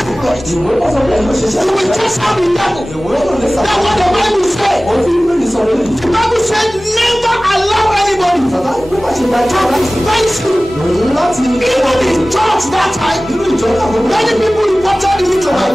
You will just have the devil. ìwé wọ́n lè sá. That's what the Bible says. òfin bíbélì sọ lórí. The Bible said never allow anybody bàbá ìwé má ṣe gba to ìjọba. influence you. òun láti Even in church that time, inú ìjọ náà wọ́n bá many people reported it to my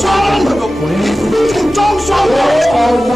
to my uncle. They said this is your son. He speak in tongues so much.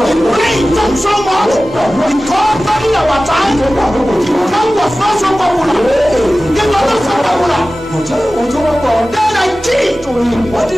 He pray in tongues so much. Because during our time, tongue was not so popular. It was not so popular. kò jẹ́ ohun tó wọ́pọ̀. Then I did to him. wọ́n ti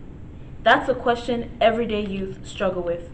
That's a question everyday youth struggle with.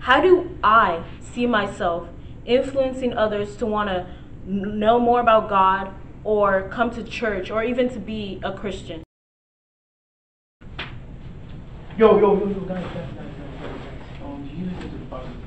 How do I see myself influencing others to want to know more about God or come to church or even to be a Christian? Yo, yo, yo, yo, guys, guys, guys, guys, guys, guys. Um, do you listen to the pastor?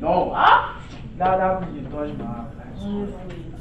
No, ah, that that really touched my heart.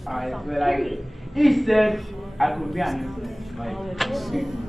Like, I like he said I could be an influence, like.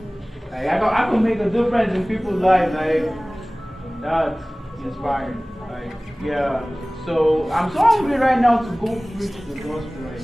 Like I could, I could make a difference in people's lives. Like that's inspiring. Like yeah. So I'm so hungry right now to go preach the gospel. Like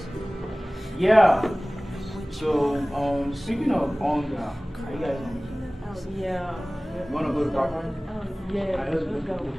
yeah. So um, speaking of hunger, are you guys hungry? Oh, Yeah. You wanna go to Papa? Yeah. Alright, let's go.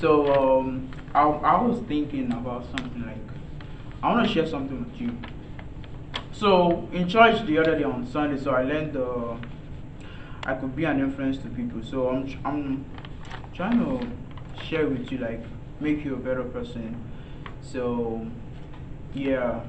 So, um, I, I was thinking about something like, I want to share something with you. So, in church the other day on Sunday, so I learned uh, I could be an influence to people. So I'm, I'm trying to share with you, like, make you a better person. So, yeah,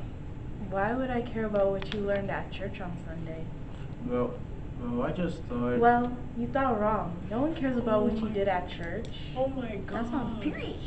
Why would I care about what you learned at church on Sunday? well, well, I just thought. Well, you thought wrong. No one cares about what you did at church. oh my god. That's not period.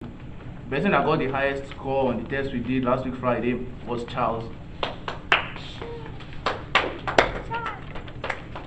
The person that got the highest score on the test we did last week Friday was Charles.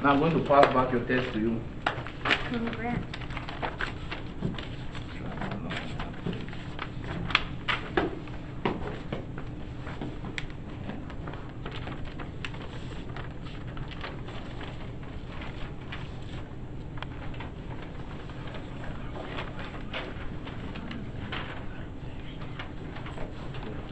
Now I'm going to pass back your test to you. Congrats.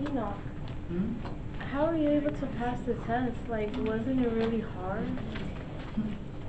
Enoch, Hmm? how were you able to pass the test? Like, wasn't it really hard?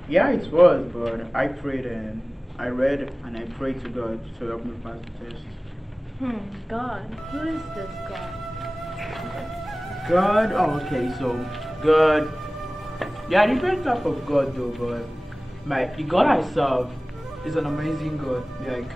Yeah, it was, but I prayed and I read and I prayed to God to help me pass the test. Hmm, God. Who is this God? God, oh, okay, so God, yeah, different type of God though, but my the God I serve is an amazing God. Like,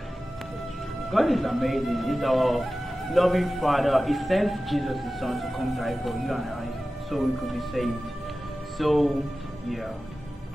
God is amazing. He's our loving Father. He sent Jesus, His Son, to come die for you and I, so we could be saved. So, yeah,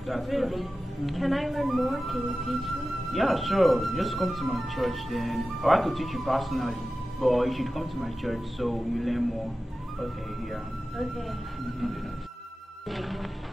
that's God. Really? Mhm. Can I learn more? Can you teach me? Yeah, sure. Just come to my church then. Or I could teach you personally, but you should come to my church so you learn more. Okay, yeah. Okay. Mhm.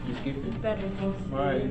You skip it. Better thanks. Bye.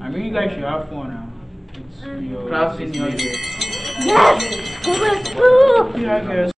I mean, you guys should have fun now. It's your Class is senior made. year. Yes! Go, let's go! Yeah, I guess.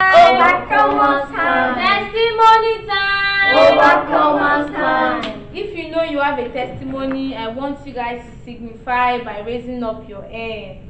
Overcomers time. Testimony time. Overcomers time. If you know you have a testimony, I want you guys to signify by raising up your hands.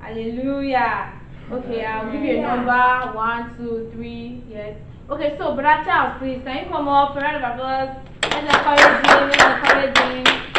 Hallelujah. Okay, I'll give you a number. One, two, three. Yes. Okay, so Brother Charles, please, can you come up? A round of applause. Let's encourage him. Let's encourage him.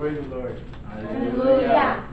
Praise the Lord. Hallelujah.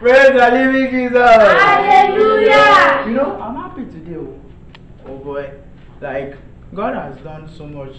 Praise the living Jesus. Hallelujah. You know, I'm happy today. Oh, oh boy. Like, God has done so much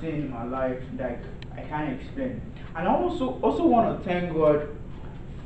thing in my life like I can't explain. And I also also want to thank God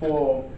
for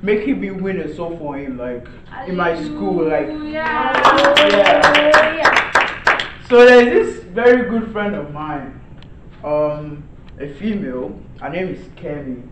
making me win a soul for him, like in my school, like Hallelujah. So there's this very good friend of mine, um, a female. Her name is Kemi.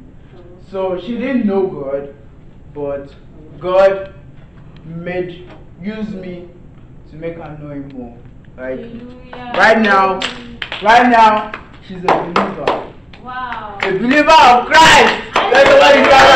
So she didn't know God, but God made use me to make her know Him more. Like Hallelujah. right now, right now, she's a believer, Wow. a believer of Christ. Let somebody shout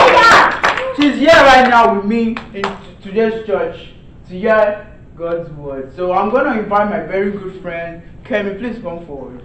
hallelujah. She's here right now with me in today's church to hear God's word. So I'm gonna invite my very good friend Kemi. Please come forward.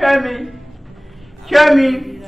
Kemi. Kemi,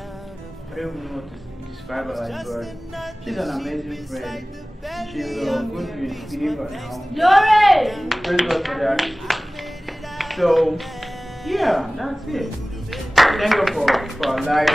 I don't know what to describe her as, but she's an amazing friend. She's a good believer now. Glory. Praise God for that. So, yeah, that's it. Thank God for, for her life.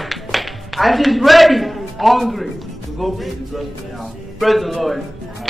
And she's ready, hungry to go preach the gospel now. Praise the Lord. Glory.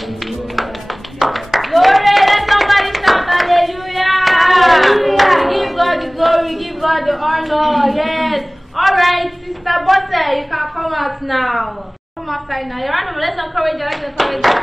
Let somebody shout hallelujah. Hallelujah. We give God the glory. We give God the honor. Yes. All right, Sister Bosse, you can come out now. Come outside now. You're right. Let's encourage her. Let's encourage her.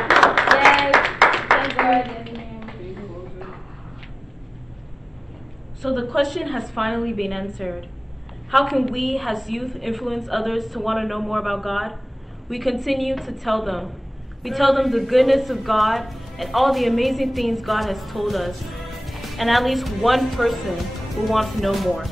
Yes. Thank God. So the question has finally been answered. How can we as youth influence others to want to know more about God? We continue to tell them. We tell them the goodness of God and all the amazing things God has told us. And at least one person will want to know more.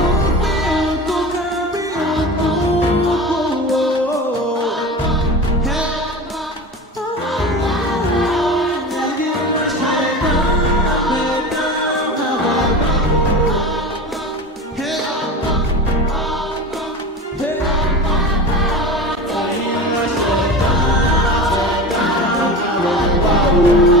Thank